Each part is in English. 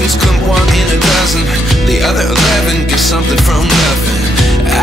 Lessons come one in a dozen. The other eleven get something from nothing.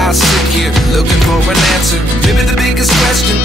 I sit here looking for an answer. Maybe the biggest question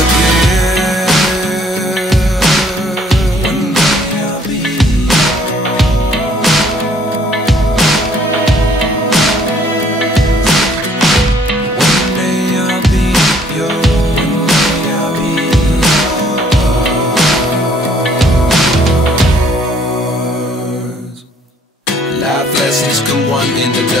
lessons come one in the dozen.